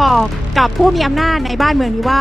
บอกกับผู้มีอำนาจในบ้านเมืองนี้ว่า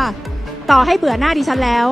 ต่อให้เบื่อหน้าดิฉันแล้ว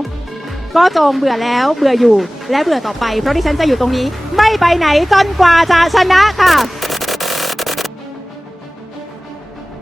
ก็จงเบื่อแล้วเบื่ออยู่และเบื่อต่อไปเพราะดิฉันจะอยู่ตรงนี้ ไม่ไปไหนจนกว่าจะชนะค่ะ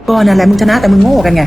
ก็นั่นแหละมึงชนะแต่มึงโง่กันไง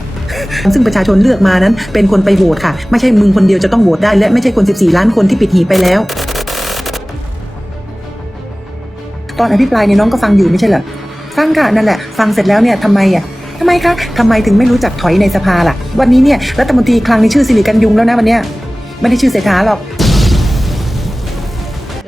ซึ่งประชาชนเลือกมานั้น เป็นคนไปโหวตค่ะ ไม่ใช่มึงคนเดียวจะต้องโหวตได้ และไม่ใช่คน 14 ล้านคนที่ปิดหีบไปแล้ว ตอนอภิปรายเนี่ยน้องก็ฟังอยู่ไม่ใช่เหรอฟังค่ะนั่นแหละ ฟังเสร็จแล้วเนี่ยทำไมอะ ทำไมคะทำไมถึงไม่รู้จักถอยในสภาล่ะ วันนี้เนี่ยรัฐมนตรีคลังในชื่อสิริกันยุงแล้วนะวันเนี้ยไม่ได้ชื่อเศรษฐาหรอก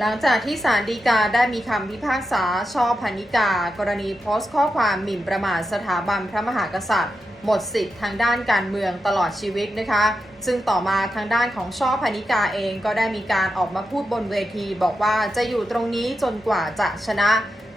หลังจากที่ศาลฎีกาได้มีคำพิพากษาช่อพนิกา กรณีโพสต์ข้อความหมิ่นประมาทสถาบันพระมหากษัตริย์ หมดสิทธิ์ทางด้านการเมืองตลอดชีวิตนะคะ ซึ่งต่อมาทางด้านของช่อพนิกาเองก็ได้มีการออกมาพูดบนเวที บอกว่าจะอยู่ตรงนี้จนกว่าจะชนะ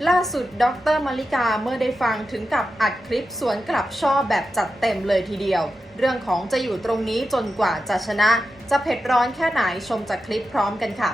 ล่าสุดดรมาริกาเมื่อได้ฟังถึงกับอัดคลิปสวนกลับช่อแบบจัดเต็มเลยทีเดียว เรื่องของจะอยู่ตรงนี้จนกว่าจะชนะ จะเผ็ดร้อนแค่ไหนชมจากคลิปพร้อมกันค่ะ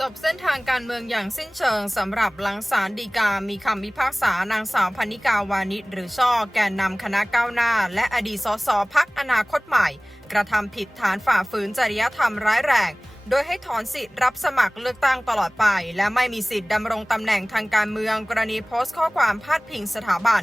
จบเส้นทางการเมืองอย่างสิ้นเชิงสำหรับหลังศาลฎีกา มีคำพิพากษานางสาวพนิกาวานิชหรือช่อแกนนำคณะก้าวหน้า และอดีตสสพักอนาคตใหม่ กระทำผิดฐานฝ่าฝืนจริยธรรมร้ายแรง โดยให้ถอนสิทธิ์รับสมัครเลือกตั้งตลอดไป และไม่มีสิทธิ์ดำรงตำแหน่งทางการเมือง กรณีโพสต์ข้อความพาดพิงสถาบัน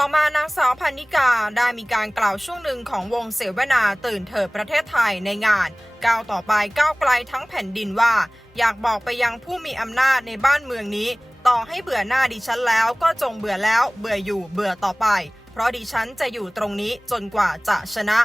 ต่อมานางสาวพันนิกาได้มีการกล่าวช่วงหนึ่งของวงเสวนาตื่นเถิดประเทศไทยในงานก้าวต่อไปก้าวไกลทั้งแผ่นดินว่า อยากบอกไปยังผู้มีอำนาจในบ้านเมืองนี้ ต่อให้เบื่อหน้าดิฉันแล้วก็จงเบื่อแล้วเบื่ออยู่เบื่อต่อไป เพราะดิฉันจะอยู่ตรงนี้จนกว่าจะชนะ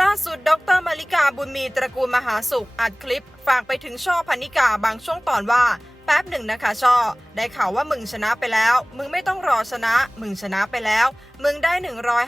ล่าสุดดรมาริกาบุญมีตระกูลมหาสุขอัดคลิป ฝากไปถึงช่อพันนิกาบางช่วงตอนว่า แป๊บหนึ่งนะคะช่อ ได้ข่าวว่ามึงชนะไปแล้ว มึงไม่ต้องรอชนะ มึงชนะไปแล้ว มึงได้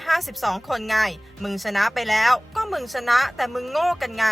152 คนไง มึงชนะไปแล้ว ก็มึงชนะแต่มึงโง่กันไง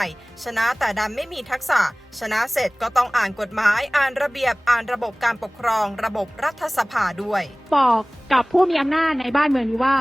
ชนะแต่ดันไม่มีทักษะ ชนะเสร็จก็ต้องอ่านกฎหมาย อ่านระเบียบ อ่านระบบการปกครอง ระบบรัฐสภาด้วย บอกกับผู้มีอำนาจในบ้านเมืองนี้ว่า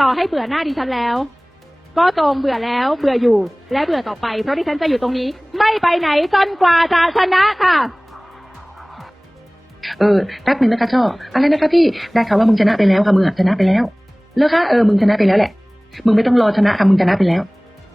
ต่อให้เบื่อหน้าดิฉันแล้ว ก็จงเบื่อแล้ว เบื่ออยู่ และเบื่อต่อไป เพราะดิฉันจะอยู่ตรงนี้ ไม่ไปไหนจนกว่าจะชนะค่ะ เออแป๊บหนึ่งนะคะช่ออะไรนะคะพี่ได้ข่าวว่ามึงชนะไปแล้วค่ะมึงอะชนะไปแล้วเลอคะเออมึงชนะไปแล้วแหละ มึงไม่ต้องรอชนะค่ะมึงชนะไปแล้ว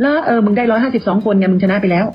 แล้วเออมึงได้ร้อยห้าสิบสองคนไงมึงชนะไปแล้ว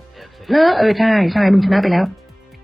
แล้วเออใช่ใช่มึงชนะไปแล้ว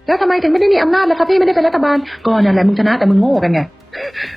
แล้วทำไมถึงไม่ได้มีอำนาจล่ะครับพี่ไม่ได้เป็นรัฐบาลก็นั่นแหละมึงชนะแต่มึงโง่กันไง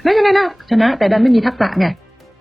แล้วยังไงนะชนะแต่ดันไม่มีทักษะไง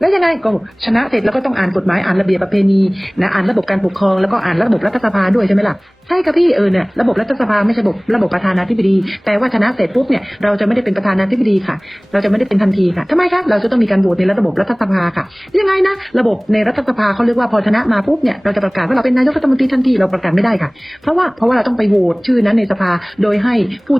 แล้วยังไงก็ชนะเสร็จแล้วก็ต้องอ่านกฎหมายอ่านระเบียบประเพณีนะอ่านระบบการปกครองแล้วก็อ่านระบบรัฐสภาด้วยใช่ไหมล่ะใช่ครับพี่เออเนี่ยระบบรัฐสภาไม่ใช่ระบบระบบประธานาธิบดี แต่ว่าชนะเสร็จปุ๊บเนี่ยเราจะไม่ได้เป็นประธานาธิบดีค่ะ เราจะไม่ได้เป็นทันทีค่ะทำไมคะเราจะต้องมีการโหวตในระบบรัฐสภาค่ะยังไงนะระบบในรัฐสภาเขาเรียกว่าพอชนะมาปุ๊บเนี่ยเราจะประกาศว่าเราเป็นนายกรัฐมนตรีทันทีเราประกาศไม่ได้ค่ะเพราะว่าเพราะว่าเราต้องไปโหวตชื่อนั้นในสภา โดยให้ผู้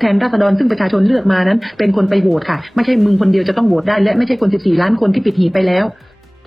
แทนราษฎรซึ่งประชาชนเลือกมานั้น เป็นคนไปโหวตค่ะ ไม่ใช่มึงคนเดียวจะต้องโหวตได้และไม่ใช่คน 14 ล้านคนที่ปิดหีไปแล้ว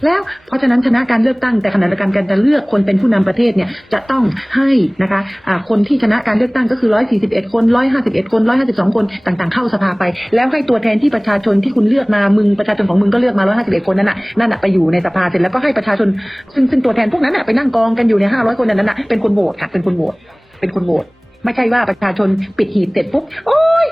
แล้วเพราะฉะนั้นชนะการเลือกตั้งแต่ขณะเดียวกันการจะเลือกคนเป็นผู้นำประเทศเนี่ยจะต้องให้นะคะอ่าคนที่ชนะการเลือกตั้งก็คือ 141 คน 151 คน 152 คนต่างๆ เข้าสภาไป แล้วให้ตัวแทนที่ประชาชนที่คุณเลือกมามึงประชาชนของมึงก็เลือกมา 151 คนนั้นน่ะนั่นน่ะไปอยู่ในสภาเสร็จแล้วก็ให้ประชาชนซึ่งซึ่งตัวแทนพวกนั้นน่ะไปนั่งกองกันอยู่ใน 500 คนนั้นน่ะเป็นคนโหวตค่ะเป็นคนโหวตเป็นคนโหวตไม่ใช่ว่าประชาชนปิดหีบเสร็จปุ๊บโอ้ย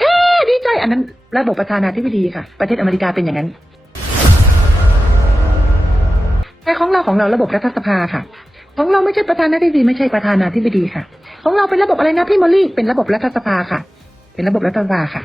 เฮ้ดีใจอันนั้นระบบประธานาธิบดีค่ะ ประเทศอเมริกาเป็นอย่างนั้น แต่ของเราของเราระบบรัฐสภาค่ะ ของเราไม่ใช่ประธานาธิบดีไม่ใช่ประธานาธิบดีค่ะ ของเราเป็นระบบอะไรนะพี่มอลลี่เป็นระบบรัฐสภาค่ะ เป็นระบบรัฐสภาค่ะ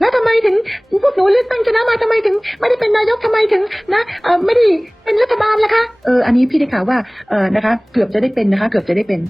แล้วทำไมถึงพวกหนูเลือกตั้งชนะมาทำไมถึง ไม่ได้เป็นนายกทำไมถึงนะเออไม่ได้เป็นรัฐบาลล่ะคะเอออันนี้พี่ได้ข่าวว่าเออนะคะ เกือบจะได้เป็นนะคะ เกือบจะได้เป็น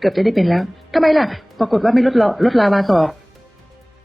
เกือบจะได้เป็นแล้วทำไมล่ะ ปรากฏว่าไม่ลดลดลาวาสอก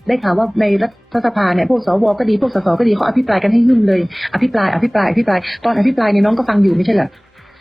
ได้ข่าวว่าในรัฐสภาเนี่ยพวกสวก็ดีพวกสสก็ดีเขาอภิปรายกันให้หึ่มเลย อภิปราย อภิปรายอภิปรายตอนอภิปรายเนี่ยน้องก็ฟังอยู่ไม่ใช่เหรอ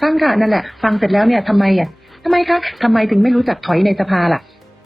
ฟังค่ะนั่นแหละ ฟังเสร็จแล้วเนี่ยทำไมอะทำไมคะทำไมถึงไม่รู้จักถอยในสภาล่ะ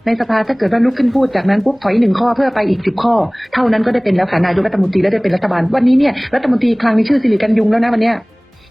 ในสภาถ้าเกิดว่าลุกขึ้นพูดจากนั้นปุ๊บถอยหนึ่งข้อเพื่อไปอีกสิบข้อ เท่านั้นก็ได้เป็นแล้วค่ะนายกรัฐมนตรีแล้วได้เป็นรัฐบาล วันนี้เนี่ยรัฐมนตรีคลังในชื่อสิริกันยุงแล้วนะวันเนี้ย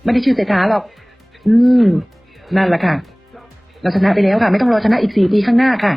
ไม่ได้ชื่อเศรษฐาหรอก อืม นั่นแหละค่ะ เราชนะไปแล้วค่ะ ไม่ต้องรอชนะอีกสี่ปีข้างหน้าค่ะ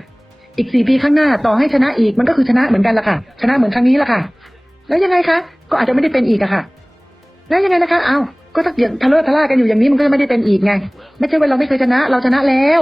อีกสี่ปีข้างหน้าต่อให้ชนะอีกมันก็คือชนะเหมือนกันละค่ะ ชนะเหมือนครั้งนี้ละค่ะ แล้วยังไงคะ ก็อาจจะไม่ได้เป็นอีกอะค่ะ แล้วยังไงนะคะ เอาก็ถ้าอย่างทะเลาะทะเลาะกันอยู่อย่างนี้มันก็จะไม่ได้เป็นอีกไง ไม่ใช่ว่าเราไม่เคยชนะ เราชนะแล้ว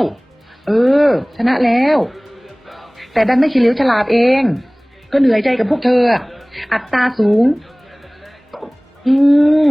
เออ ชนะแล้ว แต่ดันไม่เลียวฉลาดเอง ก็เหนื่อยใจกับพวกเธอ อัตราสูง อืม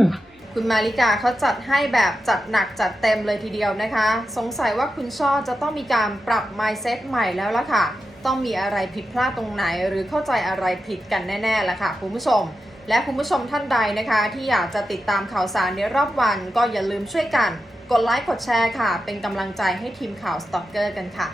คุณมาริกาเขาจัดให้แบบจัดหนักจัดเต็มเลยทีเดียวนะคะ สงสัยว่าคุณช่อจะต้องมีการปรับ mindset ใหม่แล้วล่ะค่ะ ต้องมีอะไรผิดพลาดตรงไหน หรือเข้าใจอะไรผิดกันแน่ๆล่ะค่ะคุณผู้ชม และคุณผู้ชมท่านใดนะคะ ที่อยากจะติดตามข่าวสารในรอบวัน ก็อย่าลืมช่วยกัน กดไลค์กดแชร์ค่ะ เป็นกำลังใจให้ทีมข่าวสต็อกเกอร์กันค่ะ